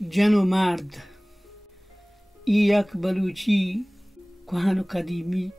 جن و مرد. ای یک بلوچی کهن و قدیمی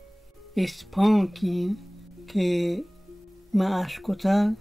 اسپانکین که من اشکتا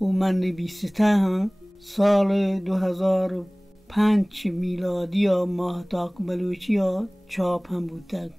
و من نبیسته هم سال 2005 میلادی ها ماه تاک بلوچی ها چاپ هم بودن.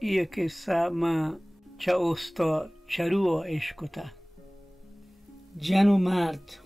ای قصه ما چه استا چرو و اشکتا جن و مرد.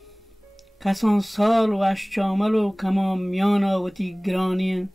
کسان سال و اشچامل و کمان میان آوتی گرانین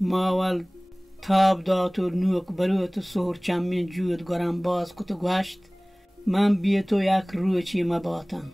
ماول تاب دات و نوک بروت سهر چمین جود گرم باز کت گوشت. من بی تو یک روچی مباتم.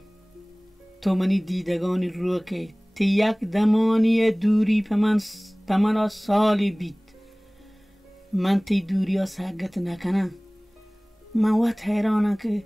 تو منی دیدگانی رو که تی یک دمانی دوری پمن پمنا سالی بیت. من تی دوری ها سگت نکنم. من وقت حیرانم که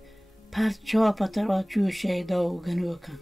پر چاپ ترا چو شیدا و گنوکم.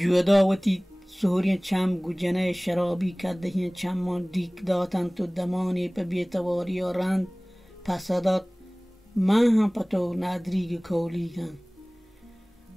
جودا وتی سهوری چم گجنه شرابی کده چمان دیک داتن تو دمانی په بیتواری رند پسدات من هم پتو ندریگ کولیگم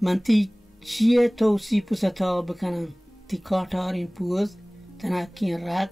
من تی چیه توسی پستا بکنم؟ تی کاتارین پوز تنکین رک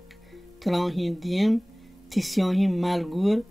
تلاهین دیم تی سیاهین ملگور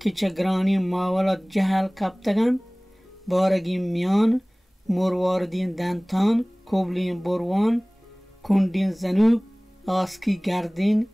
که چگرانی ماولات جهل کپتگن. بارگین میان مرواردین دنتان کوبلین بروان کندین زنوب آسکی گردین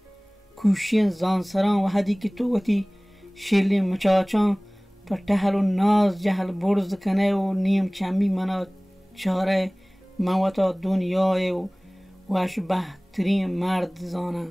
کوشین زانسران و هدی که تو وتی شیلین مچاچان پر تهل و ناز جهل برز کنه و نیم چمی منا چاره موتا دنیای و وش بهترین مرد زانم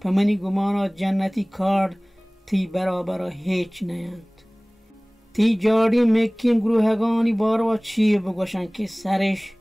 پمنی گمانا جنتی کارد تی برابر هیچ نیند. تی جاڑی مکین گروهگانی باروا چیه بگوشن که سرش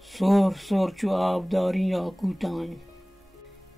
سر سر چو آبداری یا کوتان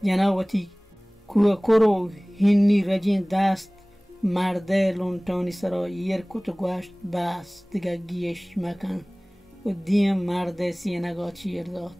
جناوتی کوه کرو هینی رجین دست مرده لونتانی سرا یر کتو گوشت بس دیگه گیش مکن و دیم مرده سینگا چیر داد.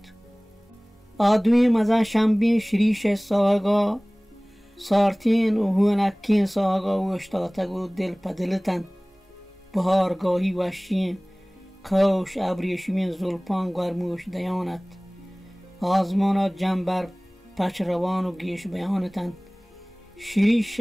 آدوی مزا شنبین شریش ساگا سارتین و هونکین ساگا و اشتاتگو دل پدلتن. بهارگاهی وشین کوش ابریشمین زلپان گرموش دیانت. آزمانا جنبر پچروان و گیش بیانتن. شریش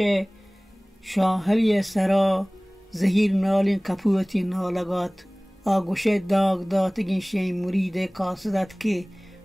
شاهلی سرا زهیر نالین کپوتی نالگات. آگوشه داگ داتگین شی مرید کاسدت که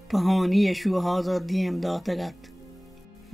پهانی شو دیم داتگت.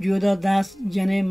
جودا دست جنه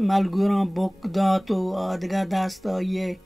ملگوران بک دات و آدگا دست آیه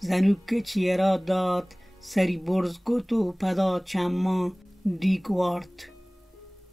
زنوک چیرا داد سری برز کت و پدا چما دیگ وارد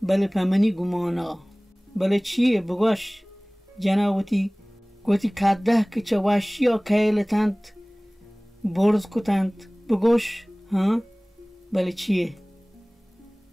بله پمنی گمانا. بله چیه بگوش؟ جناوتی گوتی کده که چه وشیا کهیلتند برز کتند بگوش ها؟ بله چیه؟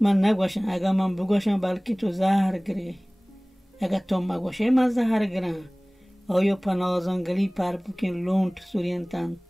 من نگوشم اگر من بگوشم بلکه تو زهر گری. اگر تو مگوشه من زهر گرم. آیا پنازانگلی پر بکن لونت سورینتند؟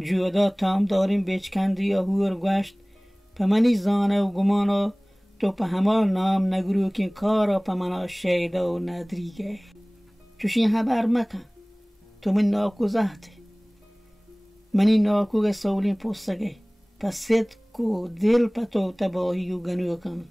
جودا تام داریم بچکندی یا هور گوشت پمنی زانه و گمانا تو په همال نام نگرو که کارا پمنا شیده و ندریگه. چوشین خبر مکن تو من ناکو زهده منی ناکو سولین پستگه پس صدق و دل پتو تباهی و گنو کن.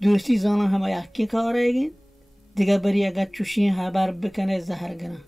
دوستی زانا همه یکی کاره گین؟ دیگه بری اگر چوشین خبر بکنه زهر گنه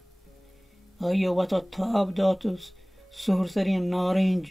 آیا و تا تاب داتوس؟ سرسری نارنج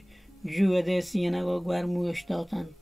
جوده سینگا گرموش دادند.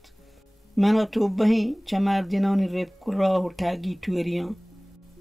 منا تو بهی چه مردینانی رب راه و تاگی توریان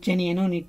جنینانی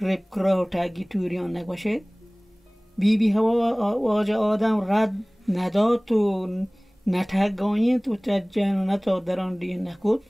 رب راه و تاگی توریان نگوشه بی بی هوا واجه آدم رد نداد و نتگانی تو تجن نتا دران دی نکود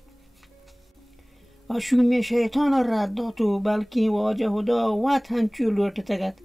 آشومی شیطان رد داد و بلکه واجه خدا وات هنچو لوٹ تگد.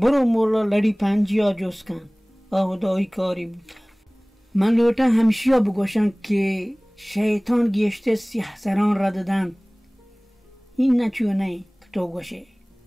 برو مولا لڑی پنجیا جز کن۔ آهدایی کاری بود۔ من لوتا همشیا بگوشن که شیطان گیشته سیح سران را دادن۔ این نچونه که تو گوشه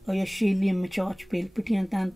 آیا شیلی مچاچ پیل پتین تند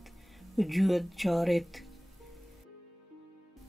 و جود چارت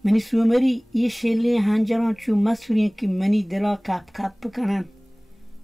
منی سومری یه شیلی هنجران چو مسئولین که منی دلا کپ کپ بکنن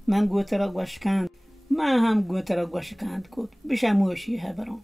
من گوترا گوشکند من هم گوترا گوشکند کود۔ بشموشی هبران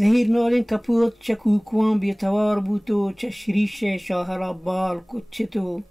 زهیر نالین کپوت چه کوکوان بیتوار بود و چه شریش شاهرا بال کچت و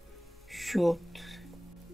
شد.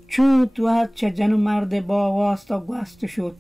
چون تو هد چه جن مرد با واسطا گوست شد.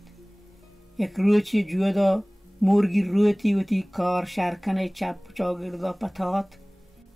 یک روچی جودا مرگی روتی وتی کار شرکنه چپ چاگردا پتات.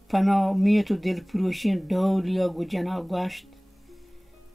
پنا میتو دل پروشین دولیا گو جنا گوشت.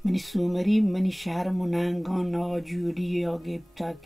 منی سومری منی شهر مننگان ناجوری یا گبتگ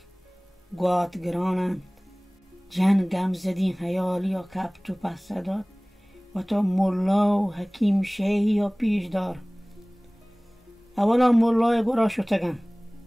گوات گرانند جن گم زدین حیالی یا کپتو پس داد و تا ملا و حکیم شهی یا پیش دار اولا ملای گرا شتگن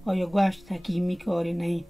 آیا گوشت حکیمی کاری نه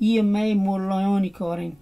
یه می ملایانی کارین.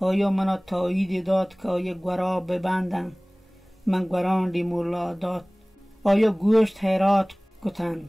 آیا منا تایید داد که آیا گرا ببندن؟ من گراندی ملا داد. آیا گوشت حیرات کتند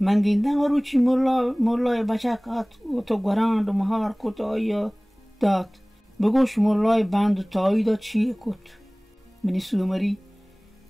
من روچی ملا ملای بچک و تو گراند و مهار کت آیا داد. بگوش ملای بند و تایید چیه کت؟ منی سومری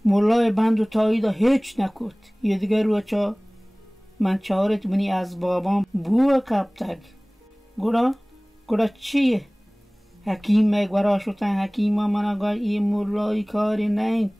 ملای بند و تایید هیچ نکت. یه دیگر رو چا من چارت منی از بابام بو کپتگ گوڑا گوڑا چیه؟ حکیم گورا شدن حکیم منا گوی ای ملای کاری نین.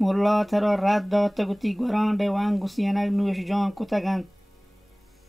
ملا ترا رد داد گوتی گورانده وان گوسینک نوش جان کتگند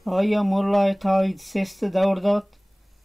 آیا ملای تایید سست دور داد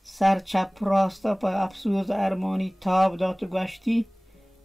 سر چپ راستا پا افسوز ارمانی تاب داد و گشتی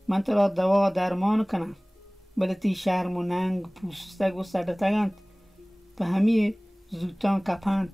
من ترا دوا درمان کنم بلتی شرم و ننگ پوستگ و سردتگند به همی زودتان کپند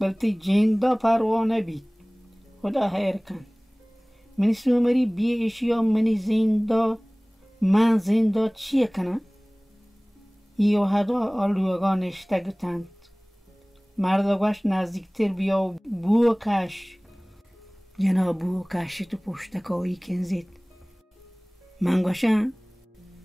بلتی جیندا پروانه بید خدا خیر کن منی سومری بی اشیا منی زیندا من زیندا چیه کنم؟ ایو هدا آلوگا نشتگتند مردگاش نزدیکتر بیا و بو کش. جناب بو کشی تو پشتکایی کنزید. من گوشم؟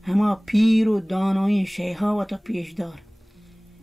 همه پیر و دانای شیها و تا پیش دار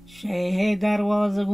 شیه دروازه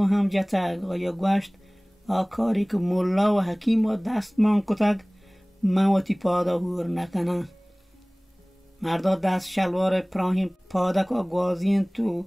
مردا دست شلوار پراهیم پادک و گوازین تو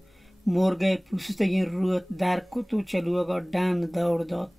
مرگ پوستگین رو در کتو چلوگا دن دور داد.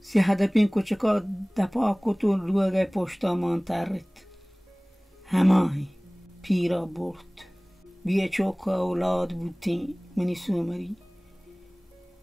سی هدپین کچکا دپا کتو لوگا پشتا مان ترید هماهی پیرا برد. بیه چوک اولاد بودتی منی سومری.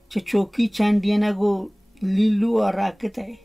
چه چوکی چندیه نگو لیلو و رکته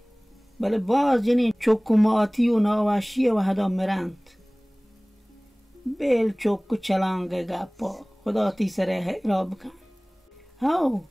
بله باز جنین چوکماتی و ناوشی و هدا مرند. بیل چوک چلانگ گپا خدا تی سره را بکن هاو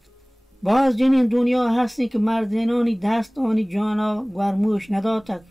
باز جنین دنیا هستی که مردنانی دست آنی جانا گرموش نداتک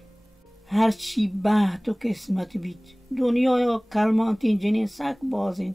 هر چی به تو قسمت بید دنیا یا کلمانتین جنین سک بازین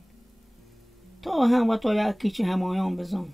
تا هم و تا یکی چه همایان بزن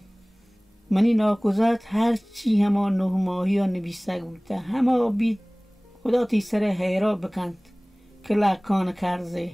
منی ناکوزت هر چی هما نه ماهی ها نویسته بوده هما بید خدا تی سر حیرا بکند که لکان کرزه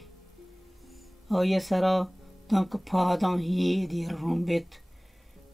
آیه سرا دان که پادان هیه دیر روم بید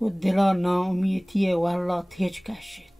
و دلا ناامیتی والا تیج کشید.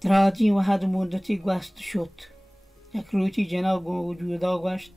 دراجی و حد مدتی گوست شد. یک روچی جنا وجودا گوشت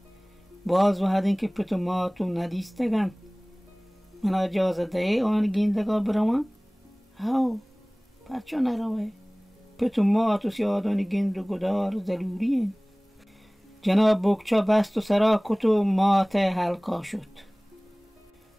باز و حد اینکه پتو ما تو ندیستگن من اجازه ده آن گیندگا بروان هاو پرچا نروه پتو ما تو سیادان گند و گدار ضروری جناب بکچا بست و سرا کتو مات حلقا شد.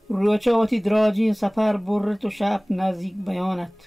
روچا واتی دراجین سفر برت و شب نزدیک بیانت.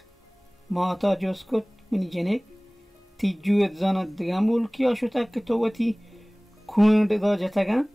ماتا جز کت منی جنک تی جوت زانت دگم ملکیا شده که تو واتی کوند دا جتگن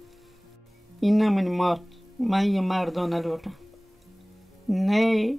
این من مات من یه مردان نلوتم نه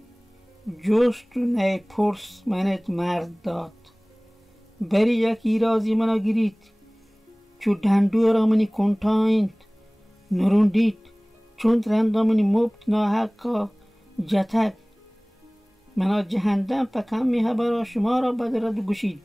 جست و نه پرس منت مرد داد. بری یک ایرازی منا گیرید. دندو را منی کنتایند نروندید چون رندا منی مبت ناحقا جتک منا جهندم پکم میه برا شما را بدرد گوشید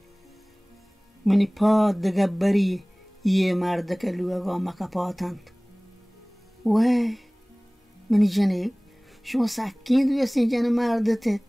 منی پا دگبری یه مرد که لوگا مکپاتند وای منی جنه شما سکین دوستین جن مردتت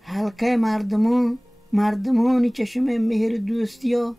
حلقه مردمان مردمانی چشم مهر دوستی ها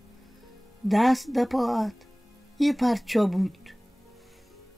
دست دپاعت یه پرچا بود.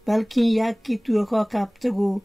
بلکه یکی تو که کپته گو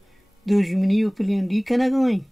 دجمنی و پلیندی کنگوین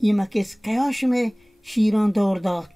یه مکس قیاشم شیران دار داد.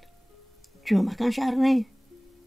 چون مکن شهر نه.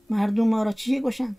مردم ما را چیه گوشن؟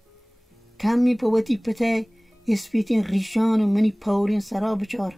کمی پوتی پته اسپیتین ریشان و منی پورین سرا بچار.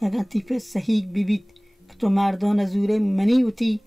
اگر تیپ صحیح بیبید که تو مردان زوره منی و تی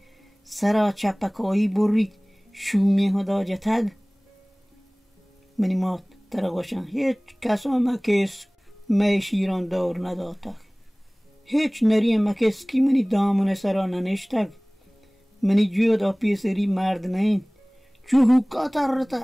سرا چپکایی برید. شومی هدا جتگ. منی مات ترگوشن هیچ کسا مکس می شیران دور نداتک هیچ نری مکس کی منی دامون سرا ننشتگ منی جود آپی سری مرد نین. چو حکا ترتا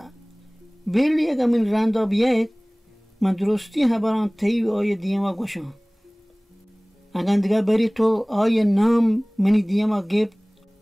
بیلی اگه من رندا بیاید من درستی هبران تیو آی دیما گوشان اگر دیگه بری تو آی نام منی دیما گیب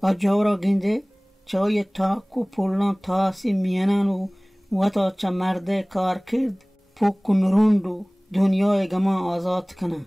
آجاورا گنده چای تاک و پولان تاسی میانان و وتا چه مرده کار کرد پوک و نروند و دنیای گما آزاد کنه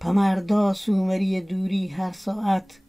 پمردا سومری دوری هر ساعت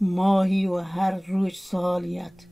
ماهی و هر روز سالیت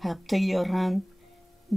هفته یا رند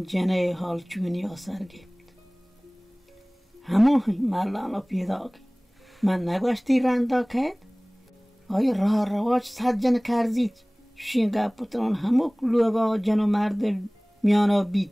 جنه حال چونی آسر گفت همون ملانا پیدا من نگوشتی رندا کرد آیا راه رواج صد جن کرزید شینگا پتران همو لوگا جن و مرد میانا بید.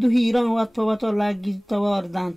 دو هیران وات پواتا لگی تواردن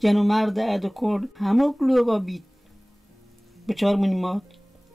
جن و مرد اد کرد همو لوگا بید. بچار منی مات.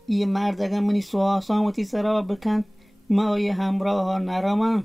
یه مرد اگر منی سواسامتی سرا بکن ما آیه همراه ها نرمان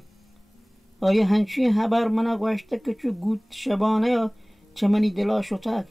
آیه هنچی خبر منا گوشته که چو گوت شبانه یا چه منی دلا شتک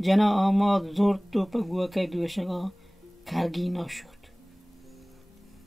جنا آماد زرد تو پگوه که دوشگا کرگی نشد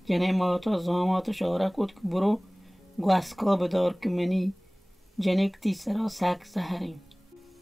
جنه ما تا زامات شاره کد که برو که منی جنک تی سرا سک زهرین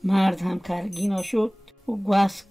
مرد هم کرگی نشد و گوسک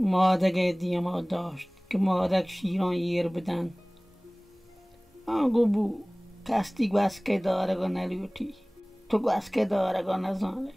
مادگ دیما داشت که مادک شیران یر بدن. آگو بو کستی گوسکه دارگا نلیوتی تو گوسکه دارگا نزانه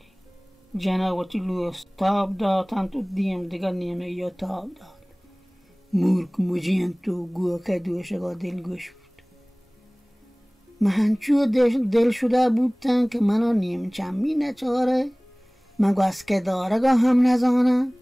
جناوتی لوس تاب داتن تو دیم دیگر نیمه یا تاب داد. مورک مجین تو گوکه دوشگا دل گوش بود مهنچو دل شده بودتن که منو نیم چمی نچاره من گوسکه دارگا هم نزانم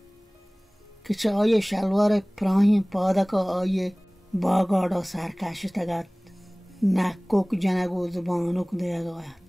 که چه آیه شلوار پراهیم پادکا آیه باگادا سرکش تگد. نکوک جنگو زبانوک دیگاید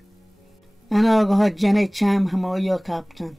انا آگاه جنه چم هم آیا کپتن.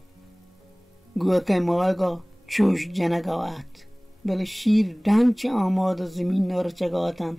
گوکه مایگا چوش جنگاید بله شیر دنچ آماد زمین نار چگاتن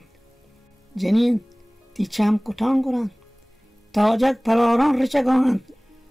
جنین چم کتان گرن تاجک پراران رچگان.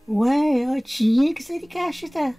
وای آی چیه کسری کشته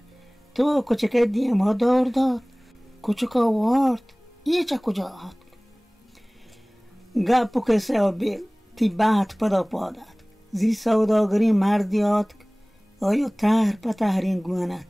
تو کوچکه دیم ها دار داد کوچکا وارد یه چه کجا آد گپو کسی بیل تی بحت پدا پادد زی سوداگری مردیات آیا تهر پتهرین گوند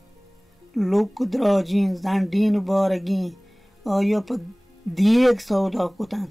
لوک دراجین زندین بارگین آیا پا دیگ سودا کتن.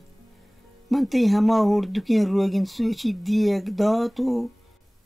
من تی همه هردوکین روگین سوچی دیگ داد و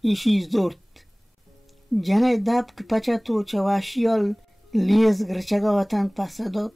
ایشی زرد جنه دب که پچه تو چواشیال لیز گرچگا وطن پس داد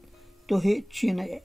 تو هیچی نه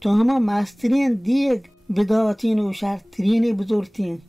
تو همه مسترین دیگ بداتین و شرطرین بزرگتین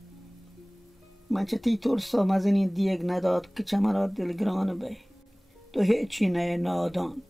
من چه تی ترسا مزنین دیگ نداد که چه مرا دلگران به. تو هیچی نه نادان.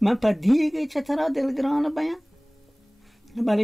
من پا دیگه چطرا دلگران بیان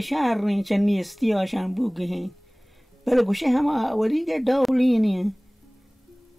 شهر رین چه نیستی آشن بوگهین بله گوشه همه اولی که دولینی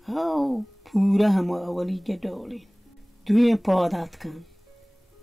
هاو پورا همه اولی که دولین دوی پادت کن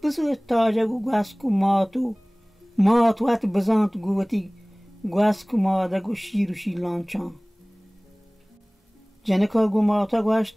بسو تاجه گو گسکو ماتو مات وقت بزانت گوتی گوسکو ماده گو شیر و شیلانچان جنکا گو ماتا گوشت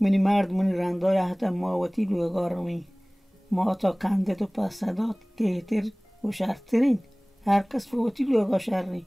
منی مرد منی رندای حتی ماوتی لوگارمی ماتا کنده تو پس صدات کهتر و شرطرین هر کس لوگا شرنی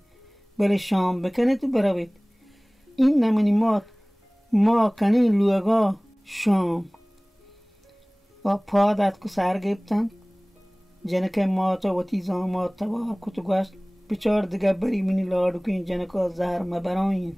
بله شام بکنه تو بروید. این نمانی مات ما کنین لوگا شام. و پادت کو سر گفتن جنکه ماتا و تیزان ماتا و کتو گوشت بچار دیگه بری منی لاڈو که این جنکا زهر مبراین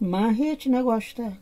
من هیچ نگوشته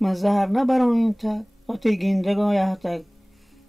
من زهر نبراین تا. آتی گندگاه یهتک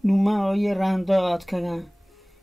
نومه آیه رنده آت کگن.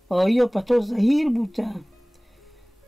آیا پتو زهیر بوده؟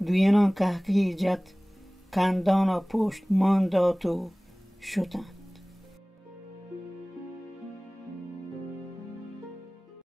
دوینان که جت کندانا پشت مانداتو شدن